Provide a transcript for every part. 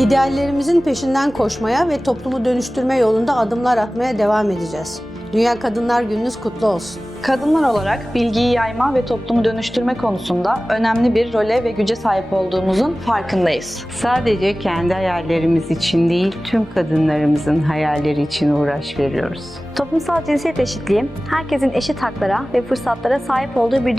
İdeallerimizin peşinden koşmaya ve toplumu dönüştürme yolunda adımlar atmaya devam edeceğiz. Dünya Kadınlar Gününüz kutlu olsun. Kadınlar olarak bilgiyi yayma ve toplumu dönüştürme konusunda önemli bir role ve güce sahip olduğumuzun farkındayız. Sadece kendi hayallerimiz için değil, tüm kadınlarımızın hayalleri için uğraş veriyoruz. Toplumsal cinsiyet eşitliği, herkesin eşit haklara ve fırsatlara sahip olduğu bir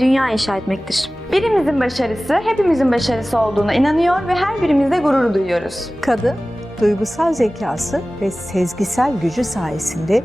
dünya inşa etmektir. Birimizin başarısı hepimizin başarısı olduğuna inanıyor ve her birimizde gurur duyuyoruz. Kadın, duygusal zekası ve sezgisel gücü sayesinde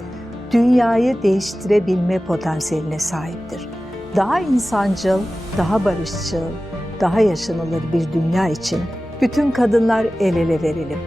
dünyayı değiştirebilme potansiyeline sahiptir. Daha insancıl, daha barışçıl, daha yaşanılır bir dünya için bütün kadınlar el ele verelim.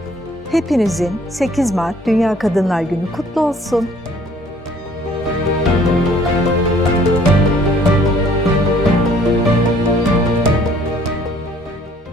Hepinizin 8 Mart Dünya Kadınlar Günü kutlu olsun.